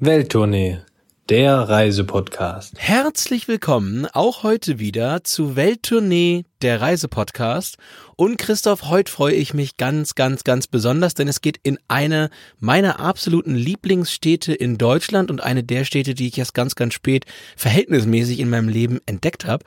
Welttournee, der Reisepodcast. Herzlich willkommen auch heute wieder zu Welttournee, der Reisepodcast. Und Christoph, heute freue ich mich ganz, ganz, ganz besonders, denn es geht in eine meiner absoluten Lieblingsstädte in Deutschland und eine der Städte, die ich erst ganz, ganz spät verhältnismäßig in meinem Leben entdeckt habe.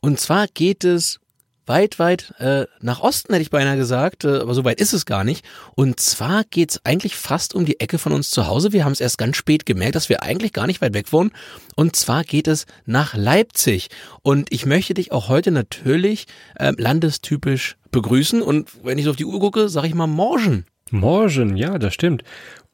Und zwar geht es weit, weit äh, nach Osten, hätte ich beinahe gesagt, äh, aber so weit ist es gar nicht. Und zwar geht's eigentlich fast um die Ecke von uns zu Hause. Wir haben es erst ganz spät gemerkt, dass wir eigentlich gar nicht weit weg wohnen. Und zwar geht es nach Leipzig. Und ich möchte dich auch heute natürlich äh, landestypisch begrüßen. Und wenn ich so auf die Uhr gucke, sage ich mal Morgen. Morgen, ja, das stimmt.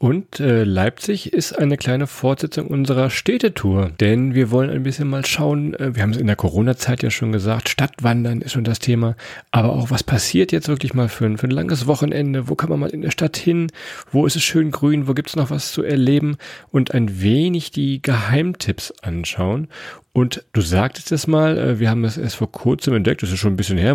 Und äh, Leipzig ist eine kleine Fortsetzung unserer Städtetour, denn wir wollen ein bisschen mal schauen, äh, wir haben es in der Corona-Zeit ja schon gesagt, Stadtwandern ist schon das Thema, aber auch was passiert jetzt wirklich mal für ein, für ein langes Wochenende, wo kann man mal in der Stadt hin, wo ist es schön grün, wo gibt es noch was zu erleben und ein wenig die Geheimtipps anschauen. Und du sagtest es mal, äh, wir haben es erst vor kurzem entdeckt, das ist schon ein bisschen her,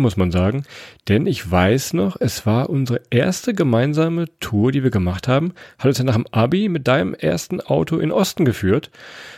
muss man sagen. Denn ich weiß noch, es war unsere erste gemeinsame Tour, die wir gemacht haben. Hat ja nach dem Abi mit deinem ersten Auto in Osten geführt,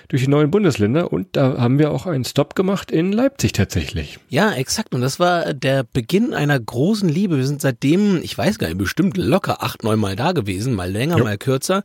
durch die neuen Bundesländer. Und da haben wir auch einen Stop gemacht in Leipzig tatsächlich. Ja, exakt. Und das war der Beginn einer großen Liebe. Wir sind seitdem, ich weiß gar nicht, bestimmt locker acht, neun Mal da gewesen, mal länger, ja. mal kürzer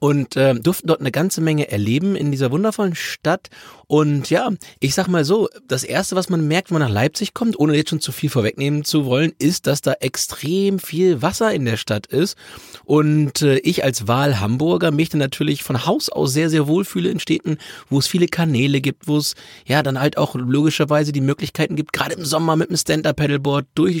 und äh, durften dort eine ganze Menge erleben in dieser wundervollen Stadt. Und ja, ich sag mal so, das erste, was man merkt, wenn man nach Leipzig kommt, ohne jetzt schon zu viel vorwegnehmen zu wollen, ist, dass da extrem viel Wasser in der Stadt ist. Und äh, ich als Wahl-Hamburger mich dann natürlich von Haus aus sehr, sehr wohlfühle in Städten, wo es viele Kanäle gibt, wo es ja dann halt auch logischerweise die Möglichkeiten gibt, gerade im Sommer mit einem Stand-Up-Paddleboard durch die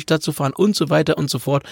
Stadt zu fahren und so weiter und so fort.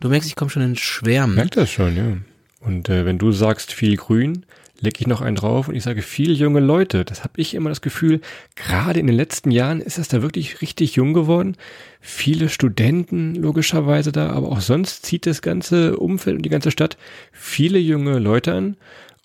Du merkst, ich komme schon in Schwärmen. Merkt das schon, ja. Und äh, wenn du sagst viel Grün, leg ich noch einen drauf und ich sage viel junge Leute. Das habe ich immer das Gefühl, gerade in den letzten Jahren ist das da wirklich richtig jung geworden. Viele Studenten logischerweise da, aber auch sonst zieht das ganze Umfeld und die ganze Stadt viele junge Leute an.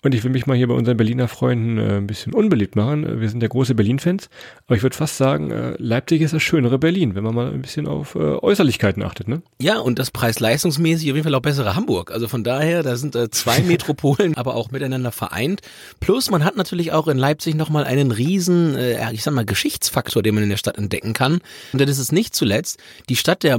Und ich will mich mal hier bei unseren Berliner Freunden äh, ein bisschen unbeliebt machen. Wir sind ja große Berlin-Fans. Aber ich würde fast sagen, äh, Leipzig ist das schönere Berlin, wenn man mal ein bisschen auf äh, Äußerlichkeiten achtet. Ne? Ja, und das preis-leistungsmäßig auf jeden Fall auch bessere Hamburg. Also von daher, da sind äh, zwei Metropolen, aber auch miteinander vereint. Plus man hat natürlich auch in Leipzig nochmal einen riesen, äh, ich sag mal, Geschichtsfaktor, den man in der Stadt entdecken kann. Und das ist nicht zuletzt die Stadt der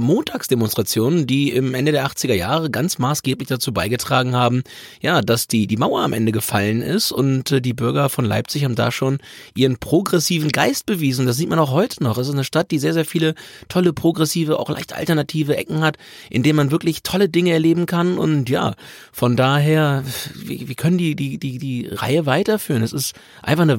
Montagsdemonstrationen, die im Ende der 80er Jahre ganz maßgeblich dazu beigetragen haben, ja, dass die, die Mauer am Ende gefallen ist und äh, die Bürger von Leipzig haben da schon ihren progressiven Geist bewiesen. Das sieht man auch heute noch. Es ist eine Stadt, die sehr, sehr viele tolle, progressive, auch leicht alternative Ecken hat, in denen man wirklich tolle Dinge erleben kann und ja, von daher, wir, wir können die, die, die, die Reihe weiterführen. Es ist einfach eine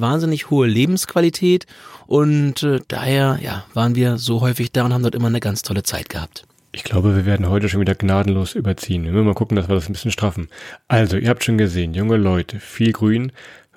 wahnsinnig hohe Lebensqualität und äh, daher, ja, waren wir so häufig da und haben dort immer eine ganz tolle Zeit gehabt. Ich glaube, wir werden heute schon wieder gnadenlos überziehen. Wir müssen mal gucken, dass wir das ein bisschen straffen. Also, ihr habt schon gesehen, junge Leute, viel Grün,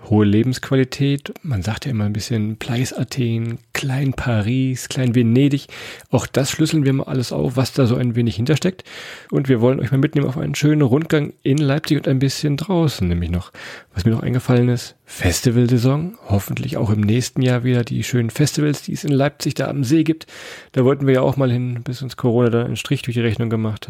hohe Lebensqualität. Man sagt ja immer ein bisschen Pleis Athen, Klein Paris, Klein Venedig. Auch das schlüsseln wir mal alles auf, was da so ein wenig hintersteckt. Und wir wollen euch mal mitnehmen auf einen schönen Rundgang in Leipzig und ein bisschen draußen, nämlich noch. Was mir noch eingefallen ist, Festivalsaison. Hoffentlich auch im nächsten Jahr wieder die schönen Festivals, die es in Leipzig da am See gibt. Da wollten wir ja auch mal hin, bis uns Corona da einen Strich durch die Rechnung gemacht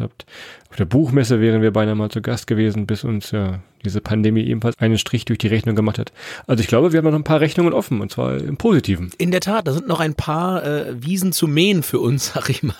hat. Auf der Buchmesse wären wir beinahe mal zu Gast gewesen, bis uns ja diese Pandemie ebenfalls einen Strich durch die Rechnung gemacht hat. Also ich glaube, wir haben noch ein paar Rechnungen offen und zwar im Positiven. In der Tat, da sind noch ein paar äh, Wiesen zu mähen für uns, sag ich mal.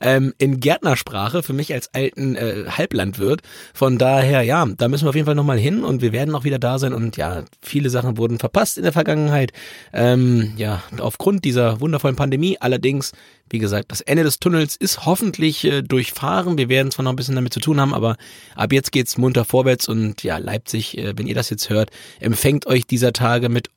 Ähm, in Gärtnersprache, für mich als alten äh, Halblandwirt. Von daher, ja, da müssen wir auf jeden Fall nochmal hin und wir werden auch wieder da sein und ja, viele Sachen wurden verpasst in der Vergangenheit. Ähm, ja, aufgrund dieser wundervollen Pandemie. Allerdings wie gesagt, das Ende des Tunnels ist hoffentlich äh, durchfahren. Wir werden zwar noch ein bisschen damit zu tun haben, aber ab jetzt geht's munter vorwärts und ja, Leipzig, äh, wenn ihr das jetzt hört, empfängt euch dieser Tage mit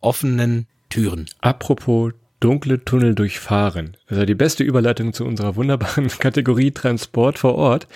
offenen Türen. Apropos dunkle Tunnel durchfahren. Also die beste Überleitung zu unserer wunderbaren Kategorie Transport vor Ort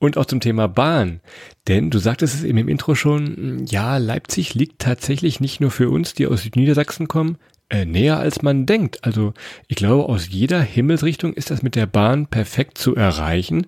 und auch zum Thema Bahn. Denn du sagtest es eben im Intro schon, ja, Leipzig liegt tatsächlich nicht nur für uns, die aus Niedersachsen kommen, äh, näher als man denkt. Also ich glaube, aus jeder Himmelsrichtung ist das mit der Bahn perfekt zu erreichen.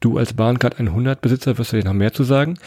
Du als Bahncard 100 Besitzer wirst du dir noch mehr zu sagen.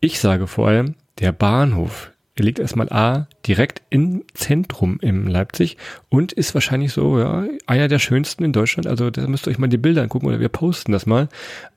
Ich sage vor allem, der Bahnhof, Er liegt erstmal A direkt im Zentrum im Leipzig und ist wahrscheinlich so, ja, einer der schönsten in Deutschland. Also da müsst ihr euch mal die Bilder angucken oder wir posten das mal.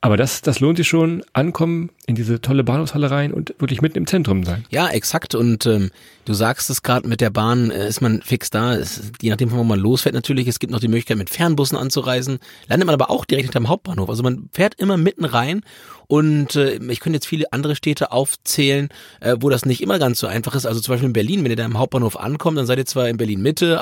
Aber das, das lohnt sich schon. Ankommen in diese tolle Bahnhofshalle rein und wirklich mitten im Zentrum sein. Ja, exakt. Und ähm, du sagst es gerade, mit der Bahn äh, ist man fix da. Es, je nachdem, wo man losfährt natürlich. Es gibt noch die Möglichkeit, mit Fernbussen anzureisen. Landet man aber auch direkt hinterm Hauptbahnhof. Also man fährt immer mitten rein und äh, ich könnte jetzt viele andere Städte aufzählen, äh, wo das nicht immer ganz so einfach ist. Also zum Beispiel in Berlin, wenn ihr da im Hauptbahnhof ankommt, dann seid ihr zwar in Berlin Mitte,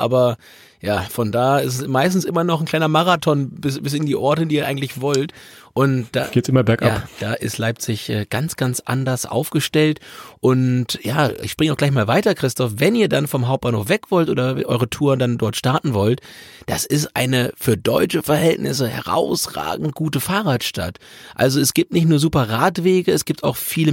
aber ja, von da ist es meistens immer noch ein kleiner Marathon bis, bis in die Orte, die ihr eigentlich wollt. Und da geht's immer bergab. Ja, da ist Leipzig äh, ganz, ganz anders aufgestellt. Und ja, ich springe auch gleich mal weiter, Christoph. Wenn ihr dann vom Hauptbahnhof weg wollt oder eure Tour dann dort starten wollt, das ist eine für deutsche Verhältnisse herausragend gute Fahrradstadt. Also es gibt nicht nur super Radwege, es gibt auch viele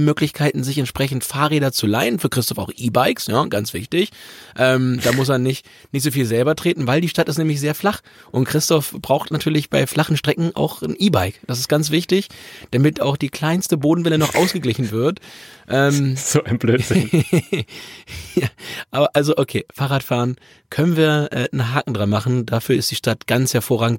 Möglichkeiten, sich entsprechend Fahrräder zu leihen. Für Christoph auch E-Bikes, ja, ganz wichtig. Ähm, da muss er nicht, nicht so viel selber treten, weil die Stadt ist nämlich sehr flach. Und Christoph braucht natürlich bei flachen Strecken auch ein E-Bike. Das ist ganz wichtig, damit auch die kleinste Bodenwelle noch ausgeglichen wird. Ähm, so ein Blödsinn. ja, aber also okay, Fahrradfahren können wir äh, einen Haken dran machen. Dafür ist die Stadt ganz hervorragend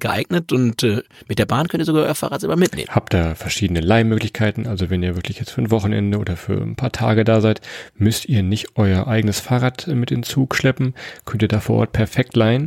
geeignet und äh, mit der Bahn könnt ihr sogar euer Fahrrad selber mitnehmen. Habt da verschiedene Leihmöglichkeiten. Also wenn ihr wirklich jetzt für ein Wochenende oder für ein paar Tage da seid, müsst ihr nicht euer eigenes Fahrrad mit in den Zug schleppen. Könnt ihr da vor Ort perfekt leihen.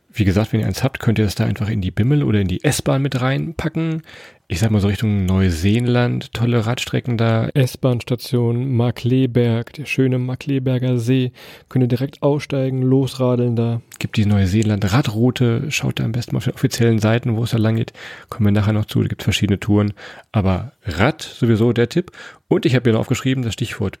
Wie gesagt, wenn ihr eins habt, könnt ihr das da einfach in die Bimmel oder in die S-Bahn mit reinpacken ich sag mal so Richtung Neuseeland, tolle Radstrecken da. S-Bahn-Station Markleberg, der schöne Markleberger See. Könnt ihr direkt aussteigen, losradeln da. Gibt die Neuseeland-Radroute, schaut da am besten mal auf den offiziellen Seiten, wo es da lang geht. Kommen wir nachher noch zu, da gibt verschiedene Touren. Aber Rad sowieso der Tipp. Und ich habe hier noch aufgeschrieben das Stichwort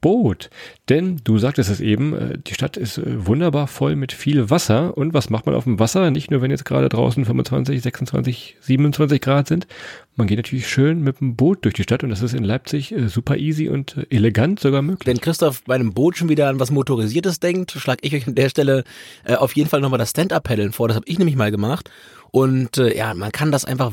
Boot. Denn du sagtest es eben, äh, die Stadt ist äh, wunderbar voll mit viel Wasser. Und was macht man auf dem Wasser? Nicht nur, wenn jetzt gerade draußen 25, 26, 27 Grad sind. Man geht natürlich schön mit dem Boot durch die Stadt und das ist in Leipzig äh, super easy und elegant sogar möglich. Wenn Christoph bei einem Boot schon wieder an was Motorisiertes denkt, schlage ich euch an der Stelle auf jeden Fall nochmal das Stand-Up-Paddeln vor. Das habe ich nämlich mal gemacht. Und äh, ja, man kann das einfach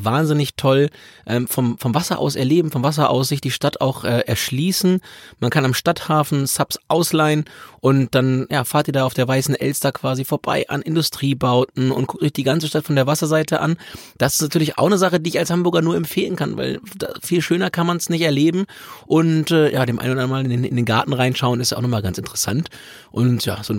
wahnsinnig toll ähm, vom, vom Wasser aus erleben, vom Wasser aus sich die Stadt auch äh, erschließen. Man kann am Stadthafen Subs ausleihen und dann ja, fahrt ihr da auf der Weißen Elster quasi vorbei an Industriebauten und guckt euch die ganze Stadt von der Wasserseite an. Das ist natürlich auch eine Sache, die ich als Hamburger nur empfehlen kann, weil viel schöner kann man es nicht erleben. Und äh, ja, dem einen oder anderen Mal in den, in den Garten reinschauen ist ja auch nochmal ganz interessant. Und ja, so ein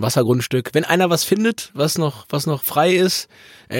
Wassergrundstück. Wenn einer was findet, was noch, was noch frei ist,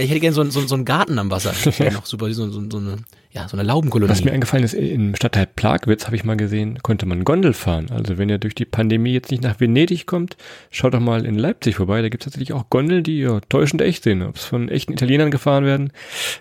ich hätte gerne so, so, so einen Garten am Wasser. Das wäre noch super, so, so, so eine ja, so eine Laubenkolonie. Was mir eingefallen ist, im Stadtteil Plagwitz habe ich mal gesehen, konnte man Gondel fahren. Also wenn ihr durch die Pandemie jetzt nicht nach Venedig kommt, schaut doch mal in Leipzig vorbei. Da gibt es tatsächlich auch Gondeln, die ja täuschend echt sind. Ob es von echten Italienern gefahren werden,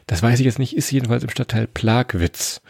das weiß ich jetzt nicht, ist jedenfalls im Stadtteil Plagwitz.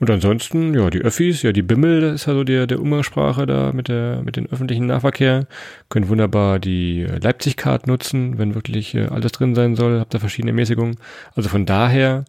Und ansonsten, ja, die Öffis, ja, die Bimmel, das ist ja so der, der Umgangssprache da mit der, mit den öffentlichen Nahverkehr. Können wunderbar die Leipzig-Card nutzen, wenn wirklich äh, alles drin sein soll. Habt da verschiedene Mäßigungen. Also von daher,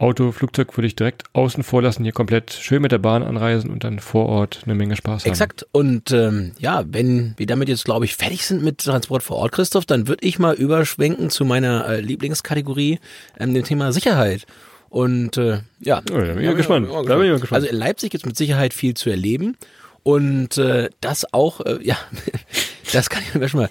Auto, Flugzeug würde ich direkt außen vor lassen, hier komplett schön mit der Bahn anreisen und dann vor Ort eine Menge Spaß haben. Exakt. Und ähm, ja, wenn wir damit jetzt, glaube ich, fertig sind mit Transport vor Ort, Christoph, dann würde ich mal überschwenken zu meiner äh, Lieblingskategorie, ähm, dem Thema Sicherheit. Und äh, ja, oh, da bin ich ja, gespannt. Da bin ich gespannt. Also in Leipzig gibt es mit Sicherheit viel zu erleben. Und äh, das auch, äh, ja, das kann ich mir schon mal,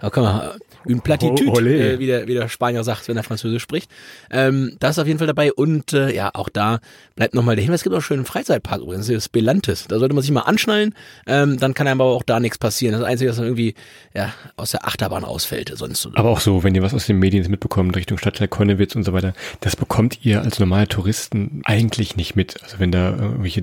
da kann man une platitude, oh, äh, wie, der, wie der Spanier sagt, wenn er Französisch spricht. Ähm, das ist auf jeden Fall dabei und äh, ja, auch da bleibt nochmal der Hinweis, es gibt auch einen schönen Freizeitpark übrigens, das Belantes. Da sollte man sich mal anschnallen, ähm, dann kann einem aber auch da nichts passieren. Das Einzige, was irgendwie ja, aus der Achterbahn ausfällt. Sonst aber auch so, wenn ihr was aus den Medien mitbekommt, Richtung Stadtteil Konnewitz und so weiter, das bekommt ihr als normale Touristen eigentlich nicht mit. Also wenn da irgendwelche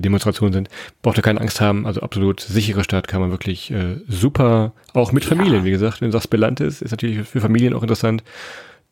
Demonstrationen sind, braucht ihr keine Angst haben. Also absolut sichere Stadt kann man wirklich äh, super, auch mit Familien, ja. wie gesagt, wenn du sagst Belantes, ist natürlich für Familien auch interessant,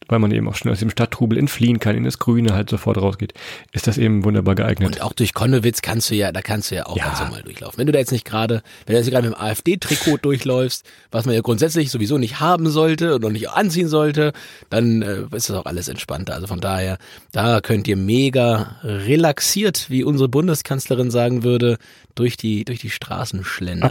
weil man eben auch schnell aus dem Stadttrubel entfliehen kann, in das Grüne halt sofort rausgeht, ist das eben wunderbar geeignet. Und auch durch Konnewitz kannst du ja, da kannst du ja auch ja. ganz normal durchlaufen. Wenn du da jetzt nicht gerade, wenn du jetzt gerade mit dem AfD-Trikot durchläufst, was man ja grundsätzlich sowieso nicht haben sollte und noch nicht anziehen sollte, dann äh, ist das auch alles entspannter. Also von daher, da könnt ihr mega relaxiert, wie unsere Bundeskanzlerin sagen würde, durch die, durch die Straßen schlendern.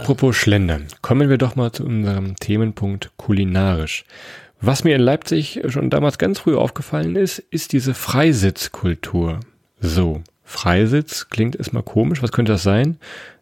Apropos Schlendern, kommen wir doch mal zu unserem Themenpunkt kulinarisch. Was mir in Leipzig schon damals ganz früh aufgefallen ist, ist diese Freisitzkultur. So, Freisitz klingt erstmal komisch. Was könnte das sein?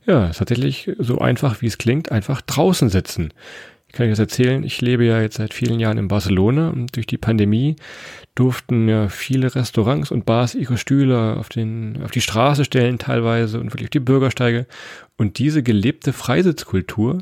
Ja, ist tatsächlich so einfach, wie es klingt, einfach draußen sitzen. Ich kann euch das erzählen, ich lebe ja jetzt seit vielen Jahren in Barcelona und durch die Pandemie durften ja viele Restaurants und Bars ihre Stühle auf, den, auf die Straße stellen teilweise und wirklich auf die Bürgersteige. Und diese gelebte Freisitzkultur,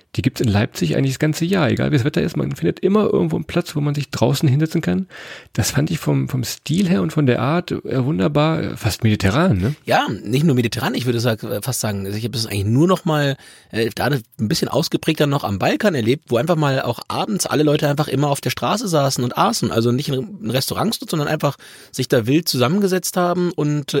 die gibt's in Leipzig eigentlich das ganze Jahr, egal wie das Wetter ist. Man findet immer irgendwo einen Platz, wo man sich draußen hinsetzen kann. Das fand ich vom, vom Stil her und von der Art äh, wunderbar, fast mediterran, ne? Ja, nicht nur mediterran, ich würde äh, fast sagen, ich habe es eigentlich nur noch mal äh, da ein bisschen ausgeprägter noch am Balkan erlebt, wo einfach mal auch abends alle Leute einfach immer auf der Straße saßen und aßen. Also nicht in Restaurants, sondern einfach sich da wild zusammengesetzt haben und äh,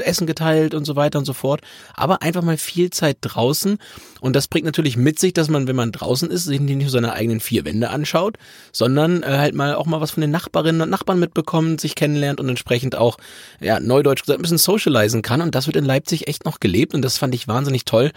Essen geteilt und so weiter und so fort. Aber einfach mal viel Zeit draußen. Und das bringt natürlich mit sich, dass man, wenn man draußen ist, sich nicht nur seine eigenen vier Wände anschaut, sondern äh, halt mal auch mal was von den Nachbarinnen und Nachbarn mitbekommt, sich kennenlernt und entsprechend auch, ja, neudeutsch gesagt, ein bisschen socialisen kann. Und das wird in Leipzig echt noch gelebt und das fand ich wahnsinnig toll,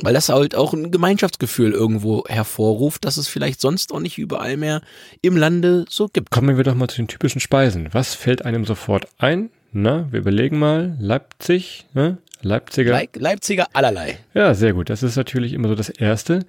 weil das halt auch ein Gemeinschaftsgefühl irgendwo hervorruft, dass es vielleicht sonst auch nicht überall mehr im Lande so gibt. Kommen wir doch mal zu den typischen Speisen. Was fällt einem sofort ein? Na, wir überlegen mal. Leipzig, ne? Leipziger. Leip Leipziger allerlei. Ja, sehr gut. Das ist natürlich immer so das Erste.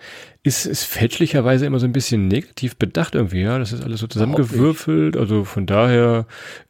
Ist, ist fälschlicherweise immer so ein bisschen negativ bedacht irgendwie, ja. Das ist alles so zusammengewürfelt. Also von daher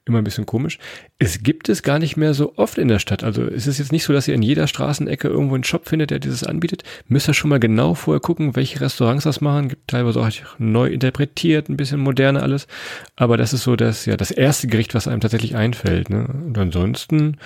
immer ein bisschen komisch. Es gibt es gar nicht mehr so oft in der Stadt. Also es ist jetzt nicht so, dass ihr in jeder Straßenecke irgendwo einen Shop findet, der dieses anbietet. Müsst ihr schon mal genau vorher gucken, welche Restaurants das machen. Gibt teilweise auch neu interpretiert, ein bisschen moderner alles. Aber das ist so das, ja, das erste Gericht, was einem tatsächlich einfällt. Ne? Und ansonsten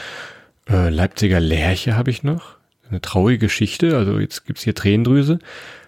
äh, Leipziger Lerche habe ich noch. Eine traurige Geschichte. Also jetzt gibt's hier Tränendrüse.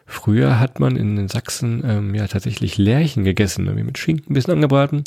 Früher hat man in Sachsen ähm, ja tatsächlich Lerchen gegessen, irgendwie mit Schinken ein bisschen angebraten.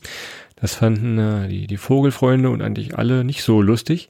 Das fanden äh, die, die Vogelfreunde und eigentlich alle nicht so lustig.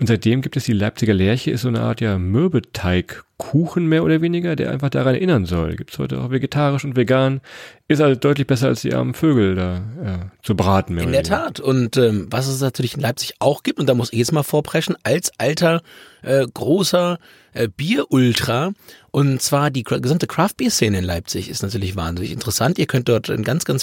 Und seitdem gibt es die Leipziger Lerche, ist so eine Art ja Mürbeteigkuchen mehr oder weniger, der einfach daran erinnern soll. Gibt's heute auch vegetarisch und vegan. Ist also deutlich besser als die armen Vögel da ja, zu braten. Mehr In oder der Tat. Und ähm, was es natürlich in Leipzig auch gibt, und da muss ich jetzt mal vorpreschen, als alter, äh, großer äh, Bier-Ultra, und zwar die gesamte Craft-Bier-Szene in Leipzig ist natürlich wahnsinnig interessant. Ihr könnt dort in ganz, ganz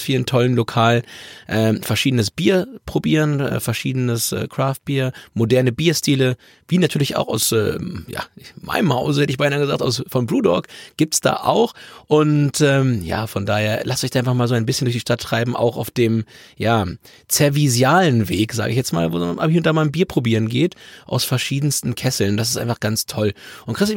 vielen tollen Lokalen äh, verschiedenes Bier probieren, äh, verschiedenes äh, Craft-Bier, moderne Bierstile, wie natürlich auch aus äh, ja, meinem Hause, hätte ich beinahe gesagt, aus von Brewdog, gibt's da auch. Und ähm, ja, von daher lasst euch da einfach mal so ein bisschen durch die Stadt treiben, auch auf dem ja zervisialen Weg, sage ich jetzt mal, wo man hier und da mal ein Bier probieren geht, aus verschiedensten Kesseln. Das ist einfach ganz toll. Und Chris, ich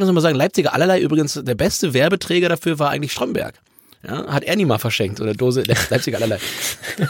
muss mal sagen, Leipziger allerlei übrigens der beste Werbeträger dafür war eigentlich Stromberg. Ja, hat Ernie mal verschenkt oder Dose Leipzig allerlei.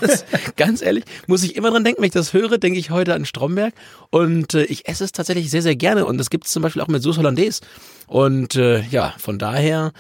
Das, ganz ehrlich, muss ich immer dran denken, wenn ich das höre, denke ich heute an Stromberg. Und äh, ich esse es tatsächlich sehr, sehr gerne. Und das gibt es zum Beispiel auch mit Sauce Hollandaise. Und äh, ja, von daher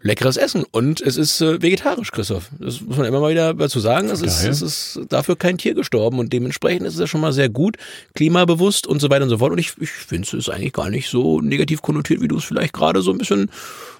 leckeres Essen und es ist äh, vegetarisch, Christoph. Das muss man immer mal wieder dazu sagen. Es ist, es ist dafür kein Tier gestorben und dementsprechend ist es ja schon mal sehr gut, klimabewusst und so weiter und so fort. Und ich, ich finde es ist eigentlich gar nicht so negativ konnotiert, wie du es vielleicht gerade so ein bisschen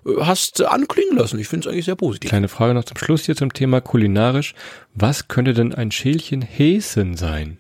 äh, hast anklingen lassen. Ich finde es eigentlich sehr positiv. Kleine Frage noch zum Schluss hier zum Thema kulinarisch. Was könnte denn ein Schälchen Häsen sein?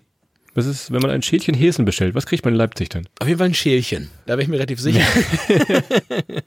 Was ist, wenn man ein Schälchen Häsen bestellt? Was kriegt man in Leipzig dann? Auf jeden Fall ein Schälchen. Da bin ich mir relativ sicher. Ja,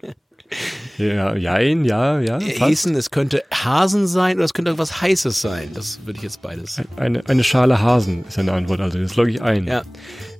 jein, ja, ja. Äh, Häsen, es könnte Hasen sein oder es könnte irgendwas Heißes sein. Das würde ich jetzt beides. Eine, eine Schale Hasen ist eine Antwort, also das logge ich ein. Ja.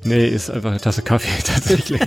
Nee, ist einfach eine Tasse Kaffee tatsächlich.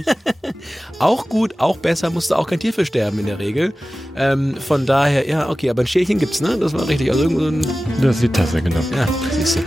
auch gut, auch besser, musste auch kein Tier für sterben in der Regel. Ähm, von daher, ja, okay, aber ein Schälchen gibt's, ne? Das war richtig. Also irgendwo so ein. Das ist die Tasse, genau. Ja, siehst du.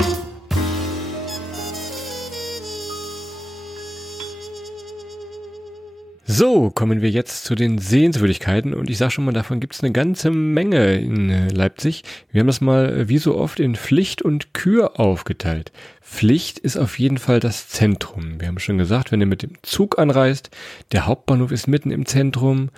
So, kommen wir jetzt zu den Sehenswürdigkeiten und ich sage schon mal, davon gibt es eine ganze Menge in äh, Leipzig. Wir haben das mal äh, wie so oft in Pflicht und Kür aufgeteilt. Pflicht ist auf jeden Fall das Zentrum. Wir haben schon gesagt, wenn ihr mit dem Zug anreist, der Hauptbahnhof ist mitten im Zentrum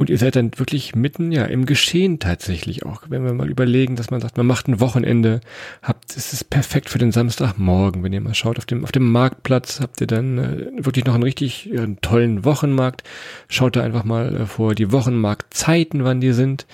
und ihr seid dann wirklich mitten ja im Geschehen tatsächlich auch. Wenn wir mal überlegen, dass man sagt, man macht ein Wochenende, habt, es ist perfekt für den Samstagmorgen. Wenn ihr mal schaut auf dem auf dem Marktplatz, habt ihr dann äh, wirklich noch einen richtig einen tollen Wochenmarkt. Schaut da einfach mal äh, vor die Wochenmarktzeiten, wann die sind.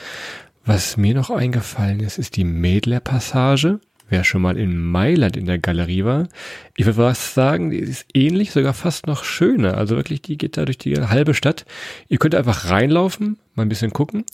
Was mir noch eingefallen ist, ist die Mädler Passage. Wer schon mal in Mailand in der Galerie war, ich würde was sagen, die ist ähnlich, sogar fast noch schöner. Also wirklich, die geht da durch die halbe Stadt. Ihr könnt einfach reinlaufen, mal ein bisschen gucken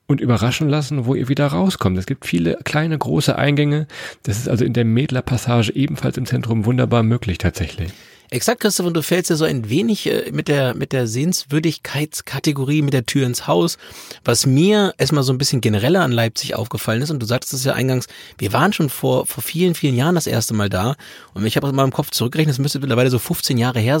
und überraschen lassen, wo ihr wieder rauskommt. Es gibt viele kleine, große Eingänge. Das ist also in der Mädler Passage ebenfalls im Zentrum wunderbar möglich tatsächlich. Exakt, Christoph, und du fällst ja so ein wenig äh, mit der, mit der Sehenswürdigkeitskategorie, mit der Tür ins Haus. Was mir erstmal so ein bisschen genereller an Leipzig aufgefallen ist, und du sagtest es ja eingangs, wir waren schon vor, vor vielen, vielen Jahren das erste Mal da. Und ich habe mal im Kopf zurückgerechnet, es müsste mittlerweile so 15 Jahre her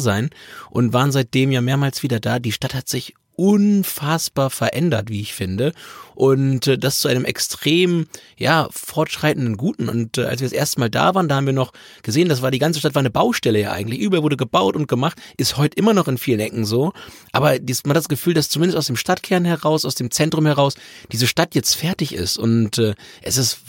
sein und waren seitdem ja mehrmals wieder da. Die Stadt hat sich unfassbar verändert, wie ich finde. Und äh, das zu einem extrem, ja, fortschreitenden Guten. Und äh, als wir das erste Mal da waren, da haben wir noch gesehen, das war die ganze Stadt war eine Baustelle ja eigentlich. Überall wurde gebaut und gemacht, ist heute immer noch in vielen Ecken so. Aber dies, man hat das Gefühl, dass zumindest aus dem Stadtkern heraus, aus dem Zentrum heraus, diese Stadt jetzt fertig ist. Und äh, es ist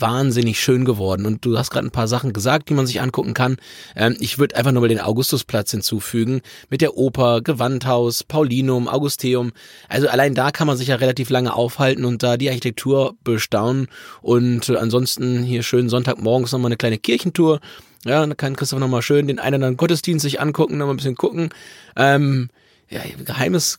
wahnsinnig schön geworden. Und du hast gerade ein paar Sachen gesagt, die man sich angucken kann. Ähm, ich würde einfach nur mal den Augustusplatz hinzufügen. Mit der Oper, Gewandhaus, Paulinum, Augusteum. Also allein da kann man sich ja relativ lange aufhalten und da die Architektur bestaunen. Und äh, ansonsten hier schön Sonntagmorgens nochmal eine kleine Kirchentour. Ja, dann kann Christoph nochmal schön den einen oder anderen Gottesdienst sich angucken, nochmal ein bisschen gucken. Ähm, ja, Geheimnis,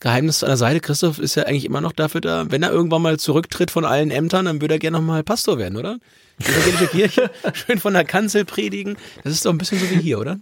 Geheimnis an der Seite. Christoph ist ja eigentlich immer noch dafür da, wenn er irgendwann mal zurücktritt von allen Ämtern, dann würde er gerne nochmal Pastor werden, oder? Evangelische Kirche, schön von der Kanzel predigen. Das ist doch ein bisschen so wie hier, oder?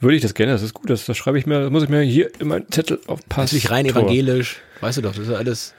Würde ich das gerne, das ist gut, das, das schreibe ich mir, das muss ich mir hier in meinen Zettel aufpassen. Natürlich rein evangelisch, weißt du doch, das ist alles.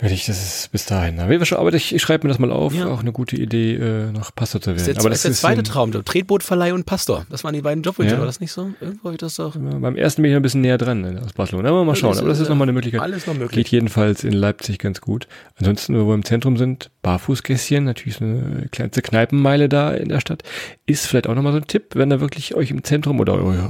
Werde ich, das ist bis dahin. Aber ich, ich schreibe mir das mal auf. Ja. Auch eine gute Idee, äh, noch Pastor zu werden. Das ist, jetzt, aber das ist der zweite Traum. Tretbootverleih und Pastor. Das waren die beiden Jobwünsche, ja. war das nicht so? Irgendwo habe ich das doch. Ja, beim ersten bin ich ein bisschen näher dran ne, aus Barcelona. Aber mal schauen. aber das ist nochmal eine Möglichkeit. Alles noch möglich. Geht jedenfalls in Leipzig ganz gut. Ansonsten, wo wir im Zentrum sind, Barfußgässchen, natürlich so eine kleinste Kneipenmeile da in der Stadt. Ist vielleicht auch nochmal so ein Tipp, wenn ihr wirklich euch im Zentrum oder eure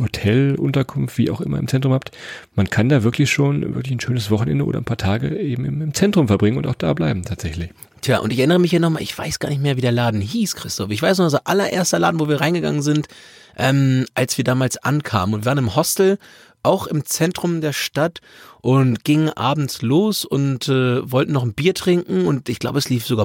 Hotelunterkunft, wie auch immer im Zentrum habt. Man kann da wirklich schon wirklich ein schönes Wochenende oder ein paar Tage eben im, im Zentrum verbringen und auch da bleiben tatsächlich. Tja, und ich erinnere mich hier nochmal, ich weiß gar nicht mehr, wie der Laden hieß, Christoph. Ich weiß noch, unser allererster Laden, wo wir reingegangen sind, ähm, als wir damals ankamen. Und wir waren im Hostel, auch im Zentrum der Stadt und gingen abends los und äh, wollten noch ein Bier trinken und ich glaube, es lief sogar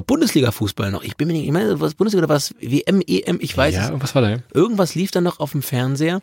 Bundesliga-Fußball noch. Ich bin mir nicht, ich meine, was Bundesliga oder was WM, EM, ich weiß ja, es. Ja, was war da? Irgendwas lief dann noch auf dem Fernseher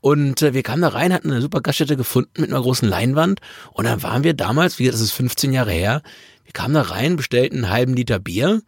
und äh, wir kamen da rein, hatten eine super Gaststätte gefunden mit einer großen Leinwand und dann waren wir damals, wie das ist 15 Jahre her, wir kamen da rein, bestellten einen halben Liter Bier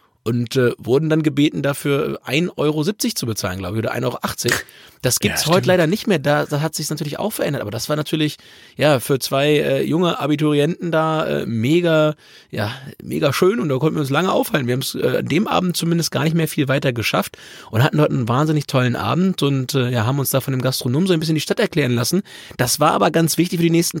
und äh, wurden dann gebeten, dafür 1,70 Euro zu bezahlen, glaube ich, oder 1,80 Euro. Das gibt's ja, heute leider nicht mehr. Da, da hat sich natürlich auch verändert. Aber das war natürlich ja für zwei äh, junge Abiturienten da äh, mega, ja mega schön und da konnten wir uns lange aufhalten. Wir haben es äh, an dem Abend zumindest gar nicht mehr viel weiter geschafft und hatten dort einen wahnsinnig tollen Abend und äh, ja haben uns da von dem Gastronom so ein bisschen die Stadt erklären lassen. Das war aber ganz wichtig für die nächsten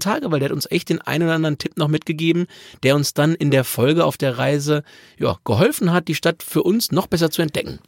Tage, weil der hat uns echt den einen oder anderen Tipp noch mitgegeben, der uns dann in der Folge auf der Reise ja geholfen hat, die Stadt für uns noch besser zu entdecken.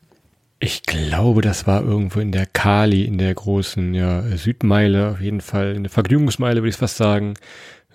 Ich glaube, das war irgendwo in der Kali, in der großen ja, Südmeile, auf jeden Fall in der Vergnügungsmeile, würde ich fast sagen.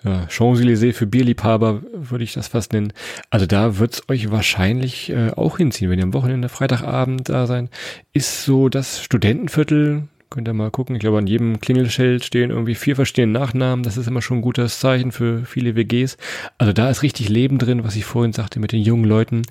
Ja, Champs-Élysées für Bierliebhaber würde ich das fast nennen. Also da wird's euch wahrscheinlich äh, auch hinziehen, wenn ihr am Wochenende, Freitagabend da sein. Ist so das Studentenviertel, Könnt ihr mal gucken. Ich glaube, an jedem Klingelschild stehen irgendwie vier verschiedene Nachnamen. Das ist immer schon ein gutes Zeichen für viele WGs. Also da ist richtig Leben drin, was ich vorhin sagte mit den jungen Leuten.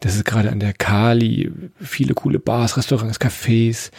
Das ist gerade an der Kali. Viele coole Bars, Restaurants, Cafés.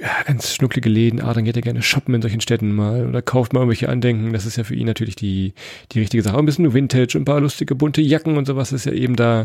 Ja, ganz schnucklige Läden. Ah, dann geht er gerne shoppen in solchen Städten mal oder kauft mal irgendwelche Andenken. Das ist ja für ihn natürlich die, die richtige Sache. Ein bisschen Vintage, ein paar lustige bunte Jacken und sowas ist ja eben da.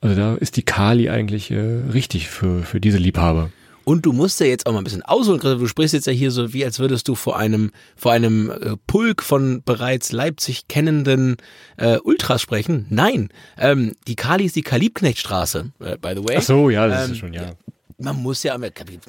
Also da ist die Kali eigentlich äh, richtig für, für diese Liebhaber. Und du musst ja jetzt auch mal ein bisschen ausholen. Du sprichst jetzt ja hier so, wie als würdest du vor einem, vor einem äh, Pulk von bereits Leipzig kennenden äh, Ultras sprechen. Nein, ähm, die Kali ist die Kalibknechtstraße, äh, by the way. Ach so, ja, das ähm, ist schon, ja man muss ja.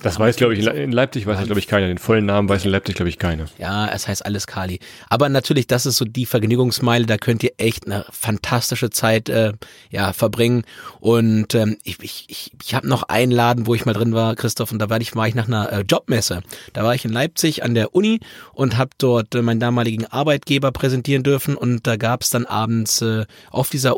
Das weiß, glaube ich, in Leipzig weiß glaube ich, keiner. Den vollen Namen weiß in Leipzig, glaube ich, keiner. Ja, es heißt alles Kali. Aber natürlich, das ist so die Vergnügungsmeile, da könnt ihr echt eine fantastische Zeit äh, ja, verbringen. Und ähm, ich, ich, ich, ich habe noch einen Laden, wo ich mal drin war, Christoph, und da war ich, war ich nach einer äh, Jobmesse. Da war ich in Leipzig an der Uni und habe dort äh, meinen damaligen Arbeitgeber präsentieren dürfen. Und da gab es dann abends äh, auf dieser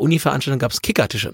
Uni-Veranstaltung gab es Kickertische.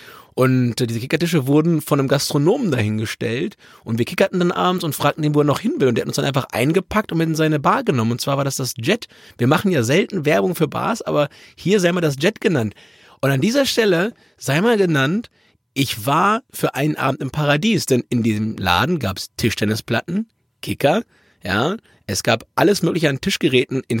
Und diese Kickertische wurden von einem Gastronomen dahingestellt und wir kickerten dann abends und fragten ihn, wo er noch hin will. Und der hat uns dann einfach eingepackt und mit in seine Bar genommen. Und zwar war das das Jet. Wir machen ja selten Werbung für Bars, aber hier sei mal das Jet genannt. Und an dieser Stelle sei mal genannt, ich war für einen Abend im Paradies, denn in diesem Laden gab es Tischtennisplatten, Kicker, ja, es gab alles mögliche an Tischgeräten in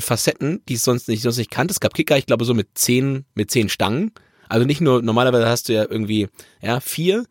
Facetten, die es sonst nicht, sonst nicht kannte. Es gab Kicker, ich glaube so mit zehn, mit zehn Stangen. Also nicht nur, normalerweise hast du ja irgendwie, ja, vier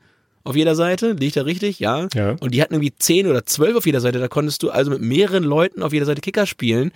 auf jeder Seite, liegt da richtig, ja. Ja. Und die hatten irgendwie zehn oder zwölf auf jeder Seite. Da konntest du also mit mehreren Leuten auf jeder Seite Kicker spielen.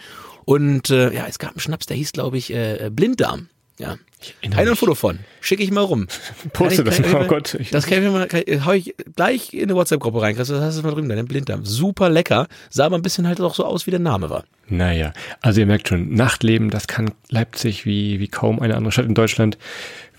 Und äh, ja, es gab einen Schnaps, der hieß, glaube ich, äh, Blinddarm. Ja. ein mich. Foto von. Schicke ich mal rum. Poste das mal, oh Gott. Ich, Das kann ich mir mal, kann, hau ich gleich in eine WhatsApp-Gruppe rein. Chris, Das hast du mal drüben, dein Blinddarm. Super lecker. Sah aber ein bisschen halt auch so aus, wie der Name war. Naja, also ihr merkt schon, Nachtleben, das kann Leipzig wie, wie kaum eine andere Stadt in Deutschland.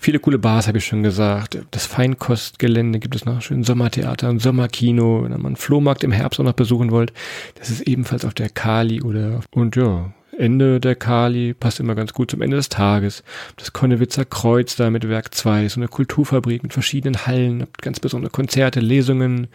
Viele coole Bars, habe ich schon gesagt. Das Feinkostgelände gibt es noch, schön Sommertheater und Sommerkino. Wenn ihr mal einen Flohmarkt im Herbst auch noch besuchen wollt, das ist ebenfalls auf der Kali oder, und ja, Ende der Kali passt immer ganz gut zum Ende des Tages. Das Konnewitzer Kreuz da mit Werk 2, so eine Kulturfabrik mit verschiedenen Hallen, habt ganz besondere Konzerte, Lesungen,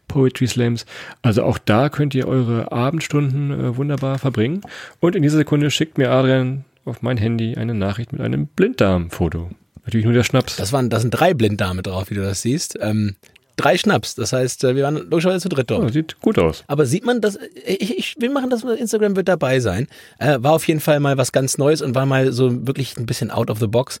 Poetry Slams. Also auch da könnt ihr eure Abendstunden äh, wunderbar verbringen. Und in dieser Sekunde schickt mir Adrian auf mein Handy eine Nachricht mit einem Blinddarmfoto. Natürlich nur der Schnaps. Das waren, da sind drei Blinddarme drauf, wie du das siehst. Ähm, drei Schnaps. Das heißt, äh, wir waren logischerweise zu dritt dort. Oh, sieht gut aus. Aber sieht man das? Ich, ich, wir machen das, Instagram wird dabei sein. Äh, war auf jeden Fall mal was ganz Neues und war mal so wirklich ein bisschen out of the box,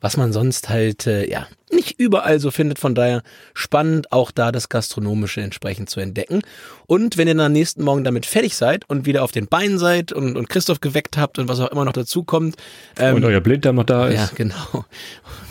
was man sonst halt, äh, ja, nicht überall so findet. Von daher spannend, auch da das Gastronomische entsprechend zu entdecken. Und wenn ihr dann am nächsten Morgen damit fertig seid und wieder auf den Beinen seid und, und Christoph geweckt habt und was auch immer noch dazu kommt, ähm, Und euer Blinddarm noch da ist. ja, genau.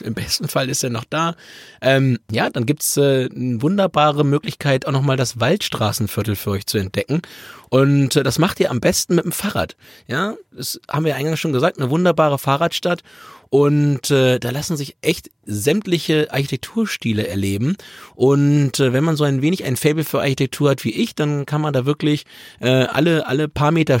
Im besten Fall ist er noch da. Ähm, ja, dann gibt's äh, eine wunderbare Möglichkeit, auch nochmal das Waldstraßenviertel für euch zu entdecken. Und äh, das macht ihr am besten mit dem Fahrrad. Ja, das haben wir eingangs schon gesagt, eine wunderbare Fahrradstadt. Und äh, da lassen sich echt sämtliche Architekturstile erleben. Und äh, wenn man so ein wenig ein Faible für Architektur hat wie ich, dann kann man da wirklich äh, alle, alle paar Meter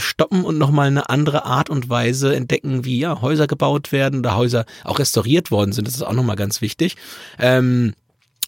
stoppen und nochmal eine andere Art und Weise entdecken, wie ja Häuser gebaut werden oder Häuser auch restauriert worden sind. Das ist auch nochmal ganz wichtig. Ähm,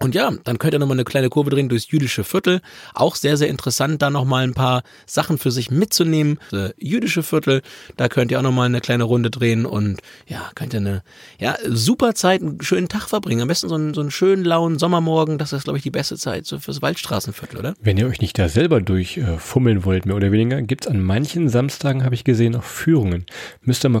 und ja, dann könnt ihr nochmal eine kleine Kurve drehen durchs jüdische Viertel. Auch sehr, sehr interessant, da nochmal ein paar Sachen für sich mitzunehmen. Das jüdische Viertel, da könnt ihr auch nochmal eine kleine Runde drehen und ja, könnt ihr eine ja, super Zeit, einen schönen Tag verbringen. Am besten so einen, so einen schönen lauen Sommermorgen. Das ist, glaube ich, die beste Zeit so fürs Waldstraßenviertel, oder? Wenn ihr euch nicht da selber durchfummeln wollt, mehr oder weniger, gibt's an manchen Samstagen, habe ich gesehen, auch Führungen. Müsst ihr mal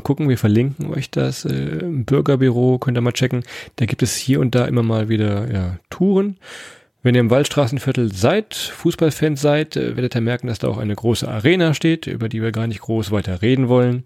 gucken, wir verlinken euch das äh, Bürgerbüro, könnt ihr mal checken. Da gibt es hier und da immer mal wieder ja, Touren. Wenn ihr im Waldstraßenviertel seid, Fußballfans seid, äh, werdet ihr merken, dass da auch eine große Arena steht, über die wir gar nicht groß weiter reden wollen.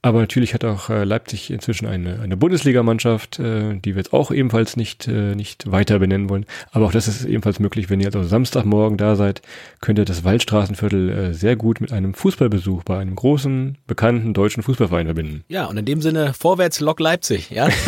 Aber natürlich hat auch äh, Leipzig inzwischen eine, eine Bundesligamannschaft, äh, die wir jetzt auch ebenfalls nicht, nicht weiter benennen wollen. Aber auch das ist ebenfalls möglich, wenn ihr also Samstagmorgen da seid, könnt ihr das Waldstraßenviertel sehr gut mit einem Fußballbesuch bei einem großen, bekannten deutschen Fußballverein verbinden. Ja, und in dem Sinne, vorwärts Lok Leipzig, ja?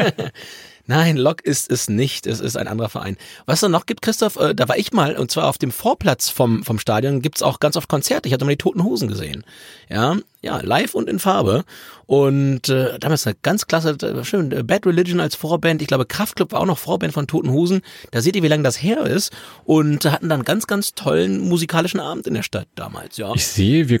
Nein, Lok ist es nicht. Es ist ein anderer Verein. Was es noch gibt, Christoph, äh, da war ich mal, und zwar auf dem Vorplatz vom, vom Stadion gibt's auch ganz oft Konzerte. Ich hatte mal die Toten Hosen gesehen. Ja, ja, live und in Farbe. Und äh, damals eine ganz klasse, äh, schön, äh, Bad Religion als Vorband. Ich glaube, Kraftklub war auch noch Vorband von Toten Hosen. Da seht ihr, wie lange das her ist. Und hatten dann ganz, ganz tollen musikalischen Abend in der Stadt damals, ja. Ich sehe, wir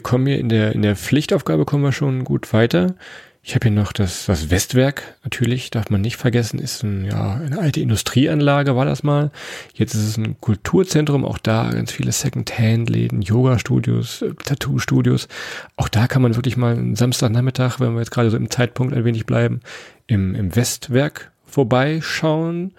kommen hier in der, in der Pflichtaufgabe kommen wir schon gut weiter. Ich habe hier noch das, das Westwerk, natürlich, darf man nicht vergessen, ist ein, ja, eine alte Industrieanlage, war das mal. Jetzt ist es ein Kulturzentrum, auch da ganz viele Second-Hand-Läden, Yoga-Studios, Tattoo-Studios. Auch da kann man wirklich mal einen Samstagnachmittag, wenn wir jetzt gerade so im Zeitpunkt ein wenig bleiben, im, im Westwerk vorbeischauen.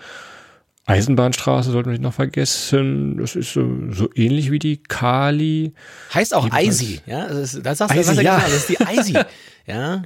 Eisenbahnstraße sollte man nicht noch vergessen. Das ist so, so ähnlich wie die Kali. Heißt auch. Eisi, ja. Das, ist, das sagst du, Eisi, das ja. genau, das ist die Eisi. Ja,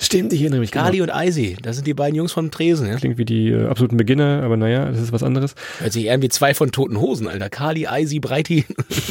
Stimmt, ich erinnere mich Gali und Eisi, das sind die beiden Jungs vom Tresen, ja. Klingt wie die äh, absoluten Beginner, aber naja, das ist was anderes. Hört sich eher wie zwei von toten Hosen, Alter. Kali, Eisi, Breiti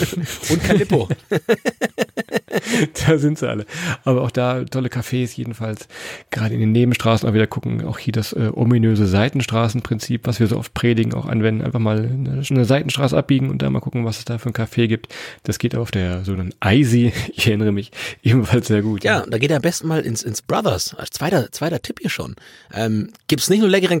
und Calippo. da sind sie alle. Aber auch da tolle Cafés jedenfalls. Gerade in den Nebenstraßen auch wieder gucken. Auch hier das äh, ominöse Seitenstraßenprinzip, was wir so oft predigen, auch anwenden. Einfach mal eine, eine Seitenstraße abbiegen und da mal gucken, was es da für ein Café gibt. Das geht auf der sogenannten Eisi, ich erinnere mich, ebenfalls sehr gut. Ja, da geht er am besten mal ins, ins Brothers. Als zweiter, zweiter Tipp hier schon. Ähm, gibt's nicht nur leckeren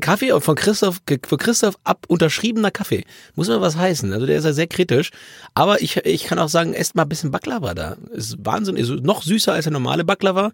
Kaffee und von Christoph, für Christoph ab unterschriebener Kaffee. Muss immer was heißen. Also der ist ja sehr kritisch. Aber ich, ich kann auch sagen, esst mal ein bisschen Baklava da. Ist Wahnsinn, ist noch süßer als der normale Baklava.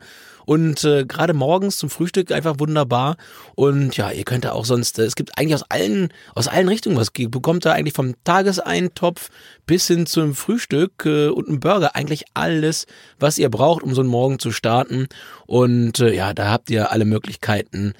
Und äh, gerade morgens zum Frühstück einfach wunderbar. Und ja, ihr könnt da auch sonst, äh, es gibt eigentlich aus allen, aus allen Richtungen was. Ihr bekommt da eigentlich vom Tageseintopf bis hin zum Frühstück äh, und einem Burger eigentlich alles, was ihr braucht, um so einen Morgen zu starten. Und äh, ja, da habt ihr alle Möglichkeiten,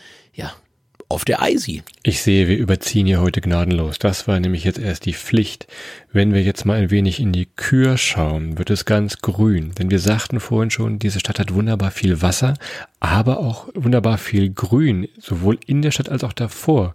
auf der Eisi. Ich sehe, wir überziehen hier heute gnadenlos. Das war nämlich jetzt erst die Pflicht. Wenn wir jetzt mal ein wenig in die Kür schauen, wird es ganz grün. Denn wir sagten vorhin schon, diese Stadt hat wunderbar viel Wasser, aber auch wunderbar viel Grün, sowohl in der Stadt als auch davor.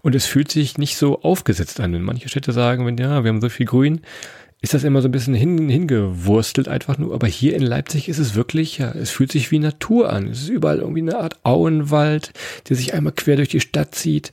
Und es fühlt sich nicht so aufgesetzt an. Wenn manche Städte sagen, wenn ja, wir haben so viel Grün, ist das immer so ein bisschen hin, hingewurstelt einfach nur. Aber hier in Leipzig ist es wirklich, ja, es fühlt sich wie Natur an. Es ist überall irgendwie eine Art Auenwald, der sich einmal quer durch die Stadt zieht.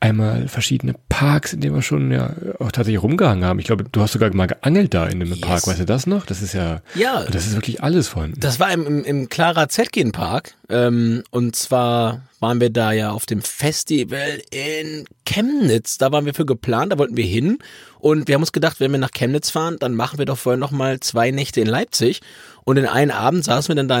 Einmal verschiedene Parks, in denen wir schon ja auch tatsächlich rumgehangen haben. Ich glaube, du hast sogar mal geangelt da in dem yes. Park. Weißt du das noch? Das ist ja, ja, das ist wirklich alles von. Das war im, im, im Clara Zetkin Park. Ähm, und zwar waren wir da ja auf dem Festival in Chemnitz. Da waren wir für geplant, da wollten wir hin. Und wir haben uns gedacht, wenn wir nach Chemnitz fahren, dann machen wir doch vorher nochmal zwei Nächte in Leipzig. Und in einen Abend saßen wir dann da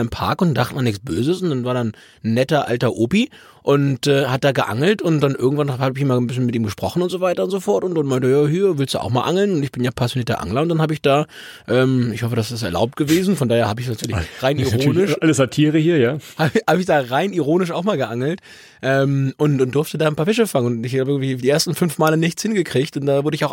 im Park und dachten an nichts Böses. Und dann war dann ein netter alter Opi und äh, hat da geangelt und dann irgendwann habe ich mal ein bisschen mit ihm gesprochen und so weiter und so fort und dann meinte, ja, hier, willst du auch mal angeln? Und ich bin ja passionierter Angler und dann habe ich da, ähm, ich hoffe, das ist erlaubt gewesen, von daher habe ich natürlich rein ironisch. Alles Satire hier, ja. Habe hab ich da rein ironisch auch mal geangelt ähm, und, und durfte da ein paar Fische fangen und ich habe irgendwie die ersten fünf Male nichts hingekriegt und da wurde ich auch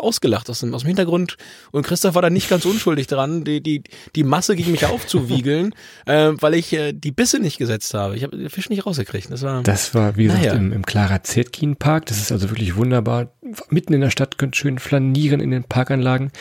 ausgelacht aus dem, aus dem Hintergrund und Christoph war da nicht ganz unschuldig dran, die, die, die Masse gegen mich aufzuwiegeln, äh, weil ich äh, die Bisse nicht gesetzt habe. Ich habe den Fisch nicht rausgekriegt. Das war, das war wie gesagt, naja. im, im Clara Zetkin Park. Das ist also wirklich wunderbar. Mitten in der Stadt könnt schön flanieren in den Parkanlagen.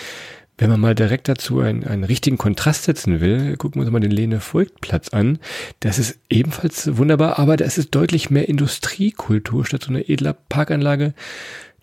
Wenn man mal direkt dazu einen, einen richtigen Kontrast setzen will, gucken wir uns mal den Lene Voigt-Platz an. Das ist ebenfalls wunderbar, aber das ist deutlich mehr Industriekultur statt so einer edler Parkanlage.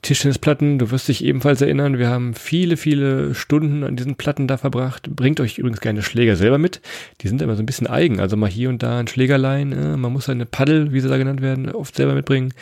Tischtennisplatten, du wirst dich ebenfalls erinnern, wir haben viele, viele Stunden an diesen Platten da verbracht. Bringt euch übrigens gerne Schläger selber mit. Die sind immer so ein bisschen eigen. Also mal hier und da ein Schlägerlein. Äh, man muss seine Paddel, wie sie da genannt werden, oft selber mitbringen.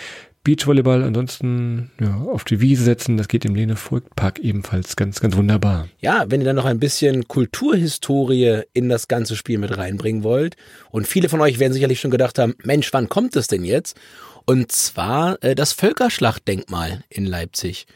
Beachvolleyball, ansonsten ja, auf die Wiese setzen, das geht im Lene Park ebenfalls ganz, ganz wunderbar. Ja, wenn ihr dann noch ein bisschen Kulturhistorie in das ganze Spiel mit reinbringen wollt und viele von euch werden sicherlich schon gedacht haben, Mensch, wann kommt das denn jetzt? Und zwar äh, das Völkerschlachtdenkmal in Leipzig.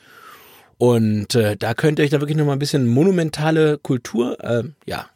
Und äh, da könnt ihr euch da wirklich nochmal ein bisschen monumentale Kultur, äh, ja,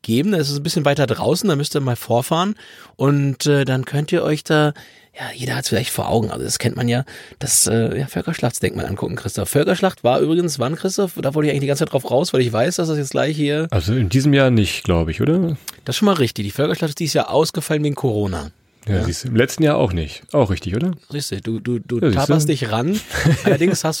geben. Das ist ein bisschen weiter draußen, da müsst ihr mal vorfahren. Und äh, dann könnt ihr euch da, ja, jeder hat es vielleicht vor Augen, also das kennt man ja, das äh, ja, Völkerschlachtsdenkmal angucken, Christoph. Völkerschlacht war übrigens, wann, Christoph? Da wollte ich eigentlich die ganze Zeit drauf raus, weil ich weiß, dass das jetzt gleich hier. Also in diesem Jahr nicht, glaube ich, oder? Das ist schon mal richtig. Die Völkerschlacht ist dieses Jahr ausgefallen wegen Corona. Ja. Siehst, im letzten Jahr auch nicht. Auch richtig, oder? Richtig, du, du, du ja, taperst dich ran. Allerdings hast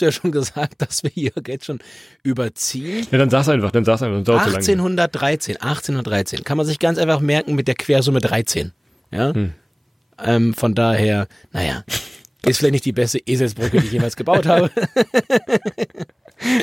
du ja schon gesagt, dass wir hier jetzt schon überziehen. Ja, dann sag's einfach, dann sag's einfach. Dann 1813, 1813. Kann man sich ganz einfach merken mit der Quersumme 13. Ja? Hm. Ähm, von daher, naja, ist vielleicht nicht die beste Eselsbrücke, die ich jemals gebaut habe.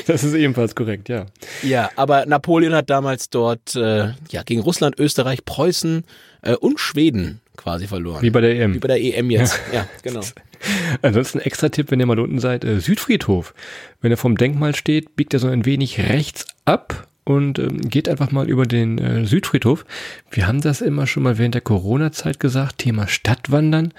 Das ist ebenfalls korrekt, ja. Ja, aber Napoleon hat damals dort äh, ja, gegen Russland, Österreich, Preußen äh, und Schweden quasi verloren. Wie bei der EM. Wie bei der EM jetzt. Ja, ja genau. Ansonsten extra Tipp, wenn ihr mal unten seid, äh, Südfriedhof. Wenn er vom Denkmal steht, biegt er so ein wenig rechts ab und ähm, geht einfach mal über den äh, Südfriedhof. Wir haben das immer schon mal während der Corona-Zeit gesagt, Thema Stadtwandern,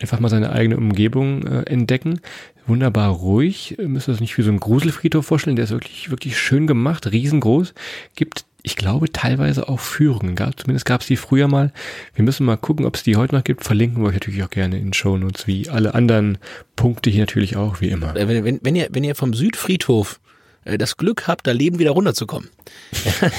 einfach mal seine eigene Umgebung äh, entdecken. Wunderbar ruhig, müsst ihr das nicht wie so ein Gruselfriedhof vorstellen, der ist wirklich, wirklich schön gemacht, riesengroß, gibt ich glaube, teilweise auch Führungen gab. Zumindest gab es die früher mal. Wir müssen mal gucken, ob es die heute noch gibt. Verlinken wir euch natürlich auch gerne in Show Notes, wie alle anderen Punkte hier natürlich auch, wie immer. Äh, wenn, wenn, wenn, ihr, wenn ihr vom Südfriedhof äh, das Glück habt, da Leben wieder runterzukommen.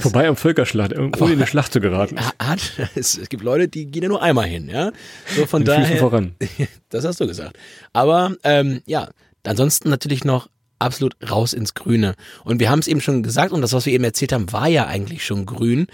Vorbei am Völkerschlacht, ohne in eine Schlacht zu geraten. Hat, es, es, gibt Leute, die gehen ja nur einmal hin, ja. So von daher. voran. Das hast du gesagt. Aber ähm, ja, ansonsten natürlich noch absolut raus ins Grüne. Und wir haben es eben schon gesagt und das, was wir eben erzählt haben, war ja eigentlich schon grün.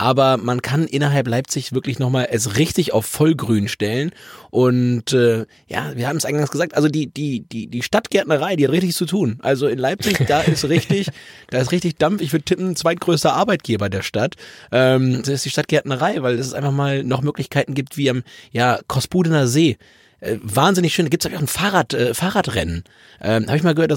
Aber man kann innerhalb Leipzig wirklich nochmal es richtig auf Vollgrün stellen. Und äh, ja, wir haben es eingangs gesagt, also die, die, die, die Stadtgärtnerei, die hat richtig zu tun. Also in Leipzig, da ist richtig, da ist richtig Dampf. Ich würde tippen, zweitgrößter Arbeitgeber der Stadt. Ähm, das ist die Stadtgärtnerei, weil es einfach mal noch Möglichkeiten gibt wie am ja, Kospudener See äh, wahnsinnig schön. Da gibt's auch ein Fahrrad, äh, Fahrradrennen. Ähm, Habe ich mal gehört, da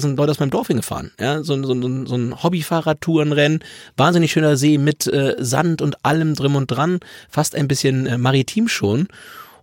sind Leute aus meinem Dorf hingefahren. Ja, so, so, so, so ein Hobby-Fahrradtourenrennen. Wahnsinnig schöner See mit äh, Sand und allem drin und dran. Fast ein bisschen äh, maritim schon.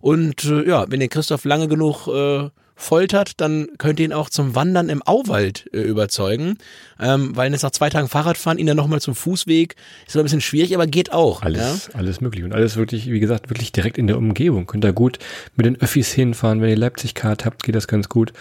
Und äh, ja, wenn ihr Christoph lange genug äh, foltert, dann könnt ihr ihn auch zum Wandern im Auwald äh, überzeugen. Ähm, weil jetzt nach zwei Tagen Fahrradfahren ihn dann nochmal zum Fußweg ist ein bisschen schwierig, aber geht auch. Alles, ja? alles möglich. Und alles wirklich, wie gesagt, wirklich direkt in der Umgebung. Könnt ihr gut mit den Öffis hinfahren. Wenn ihr Leipzig-Card habt, geht das ganz gut.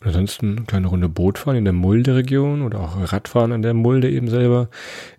Und ansonsten eine kleine Runde Boot fahren in der Mulde-Region oder auch Radfahren an der Mulde eben selber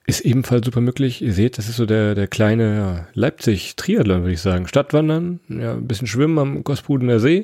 ist ebenfalls super möglich. Ihr seht, das ist so der, der kleine ja, Leipzig-Triathlon, würde ich sagen. Stadtwandern, ja, ein bisschen schwimmen am Gospudener See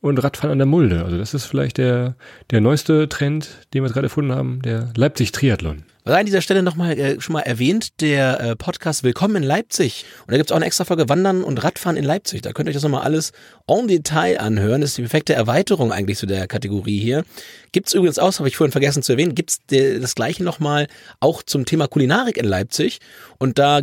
und Radfahren an der Mulde. Also das ist vielleicht der, der neueste Trend, den wir gerade erfunden haben, der Leipzig-Triathlon. Also an dieser Stelle nochmal äh, schon mal erwähnt, der äh, Podcast Willkommen in Leipzig. Und da gibt's auch eine extra Folge Wandern und Radfahren in Leipzig. Da könnt ihr euch das nochmal alles en Detail anhören. Das ist die perfekte Erweiterung eigentlich zu der Kategorie hier. Gibt's übrigens auch, habe ich vorhin vergessen zu erwähnen, gibt's das gleiche nochmal auch zum Thema Kulinarik in Leipzig. Und da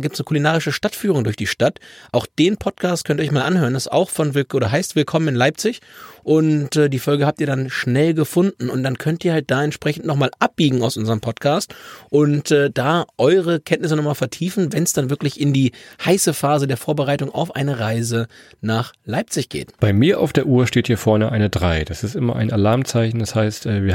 gibt's eine kulinarische Stadtführung durch die Stadt. Auch den Podcast könnt ihr euch mal anhören. Das ist auch von oder heißt Willkommen in Leipzig. Und äh, die Folge habt ihr dann schnell gefunden und dann könnt ihr halt da entsprechend nochmal abbiegen aus unserem Podcast und äh, da eure Kenntnisse nochmal vertiefen, wenn es dann wirklich in die heiße Phase der Vorbereitung auf eine Reise nach Leipzig geht. Bei mir auf der Uhr steht hier vorne eine 3. Das ist immer ein Alarmzeichen, das heißt, äh, wir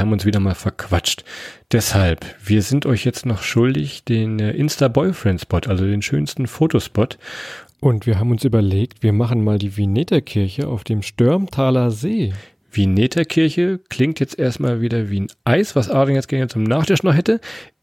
haben uns wieder mal verquatscht. Deshalb, wir sind euch jetzt noch schuldig den äh, Insta-Boyfriend-Spot, also den schönsten Fotospot. Und wir haben uns überlegt, wir machen mal die Vineterkirche auf dem Störmtaler See. Vineterkirche klingt jetzt erstmal wieder wie ein Eis, was Adrian jetzt gerne zum Nachtisch noch hätte.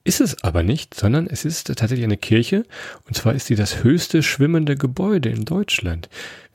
Ist es aber nicht, sondern es ist tatsächlich eine Kirche. Und zwar ist sie das höchste schwimmende Gebäude in Deutschland.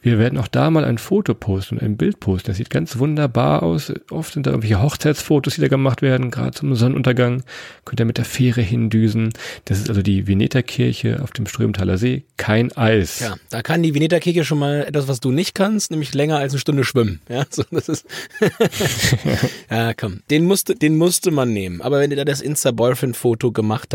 Wir werden auch da mal ein Foto posten und ein Bild posten. Das sieht ganz wunderbar aus. Oft sind da irgendwelche Hochzeitsfotos, die da gemacht werden, gerade zum Sonnenuntergang. Könnt ihr mit der Fähre hindüsen. Das ist also die Veneterkirche auf dem Strömtaler See. Kein Eis. Ja, da kann die Veneterkirche schon mal etwas, was du nicht kannst, nämlich länger als eine Stunde schwimmen. Ja, so, das ist. ja, komm. Den musste, den musste man nehmen. Aber wenn ihr da das Insta-Boyfriend-Foto gemacht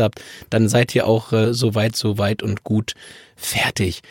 habt, dann seid ihr auch äh, so weit, so weit und gut fertig.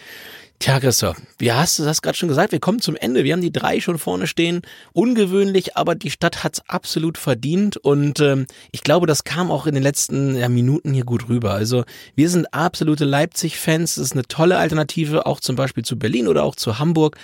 Tja, Christoph, wie hast du das gerade schon gesagt? Wir kommen zum Ende. Wir haben die drei schon vorne stehen. Ungewöhnlich, aber die Stadt hat's absolut verdient. Und ähm, ich glaube, das kam auch in den letzten ja, Minuten hier gut rüber. Also wir sind absolute Leipzig-Fans. Das ist eine tolle Alternative, auch zum Beispiel zu Berlin oder auch zu Hamburg.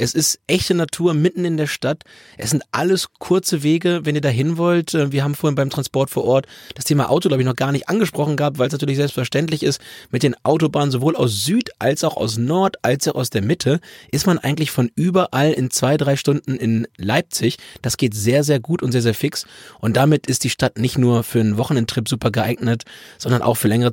Es ist echte Natur mitten in der Stadt. Es sind alles kurze Wege, wenn ihr da hin wollt. Äh, wir haben vorhin beim Transport vor Ort das Thema Auto, glaube ich, noch gar nicht angesprochen gehabt, weil es natürlich selbstverständlich ist. Mit den Autobahnen sowohl aus Süd als auch aus Nord als auch aus der Mitte ist man eigentlich von überall in zwei, drei Stunden in Leipzig. Das geht sehr, sehr gut und sehr, sehr fix. Und damit ist die Stadt nicht nur für einen Wochenendtrip super geeignet, sondern auch für längere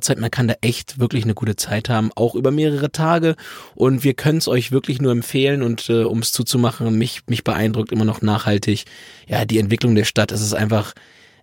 Zeit. Man kann da echt wirklich eine gute Zeit haben, auch über mehrere Tage. Und wir können es euch wirklich nur empfehlen und äh, um es zuzumachen, mich, mich beeindruckt immer noch nachhaltig. Ja, die Entwicklung der Stadt, es ist einfach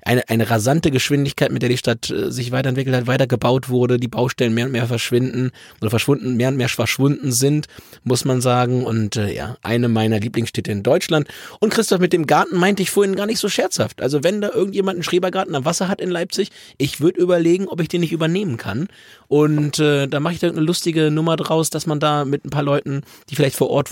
eine, eine rasante Geschwindigkeit, mit der die Stadt äh, sich weiterentwickelt hat, weiter gebaut wurde, die Baustellen mehr und mehr verschwinden oder verschwunden, mehr und mehr verschwunden sind, muss man sagen. Und äh, ja, eine meiner Lieblingsstädte in Deutschland. Und Christoph, mit dem Garten meinte ich vorhin gar nicht so scherzhaft. Also wenn da irgendjemand einen Schrebergarten am Wasser hat in Leipzig, ich würde überlegen, ob ich den nicht übernehmen kann. Und äh, da mache ich da eine lustige Nummer draus, dass man da mit ein paar Leuten, die vielleicht vor Ort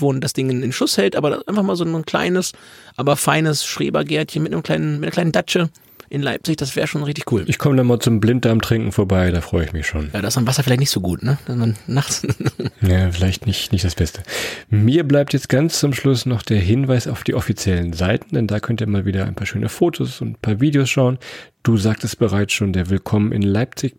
wohnen, das Ding in Schuss hält, aber einfach mal so ein kleines, aber feines Schrebergärtchen mit einem kleinen, mit einer kleinen Datsche in Leipzig, das wäre schon richtig cool. Ich komme dann mal zum Blinddarm trinken vorbei, da freue ich mich schon. Ja, das ist am Wasser vielleicht nicht so gut, ne? Dass man nachts. ja, vielleicht nicht, nicht das Beste. Mir bleibt jetzt ganz zum Schluss noch der Hinweis auf die offiziellen Seiten, denn da könnt ihr mal wieder ein paar schöne Fotos und ein paar Videos schauen. Du sagtest bereits schon, der Willkommen in Leipzig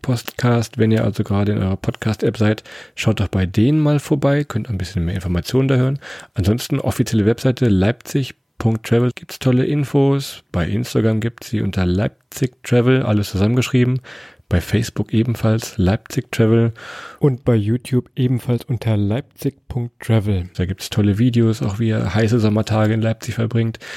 Podcast. Wenn ihr also gerade in eurer Podcast-App seid, schaut doch bei denen mal vorbei, könnt ein bisschen mehr Informationen da hören. Ansonsten offizielle Webseite leipzig Travel gibt's tolle Infos. Bei Instagram gibt's sie unter Leipzig Travel, alles zusammengeschrieben. Bei Facebook ebenfalls Leipzig Travel. Und bei YouTube ebenfalls unter leipzig.travel. Da gibt's tolle Videos, auch wie ihr heiße Sommertage in Leipzig verbringt,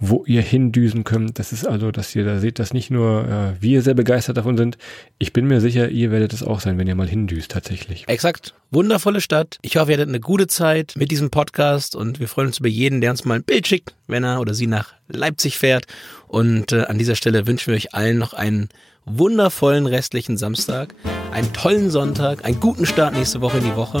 wo ihr hindüsen könnt. Das ist also, dass ihr da seht, dass nicht nur äh, wir sehr begeistert davon sind. Ich bin mir sicher, ihr werdet es auch sein, wenn ihr mal hindüst tatsächlich. Exakt. Wundervolle Stadt. Ich hoffe, ihr hattet eine gute Zeit mit diesem Podcast und wir freuen uns über jeden, der uns mal ein Bild schickt, wenn er oder sie nach Leipzig fährt. Und äh, an dieser Stelle wünschen wir euch allen noch einen wundervollen restlichen Samstag, einen tollen Sonntag, einen guten Start nächste Woche in die Woche.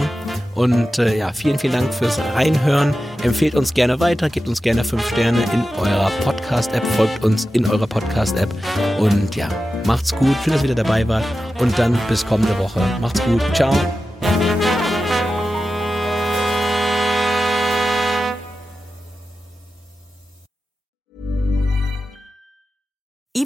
Und äh, ja, vielen, vielen Dank fürs Reinhören. Empfehlt uns gerne weiter, gebt uns gerne fünf Sterne in eurer Podcast-App, folgt uns in eurer Podcast-App. Und ja, macht's gut. Schön, dass ihr wieder dabei wart. Und dann bis kommende Woche. Macht's gut. Ciao.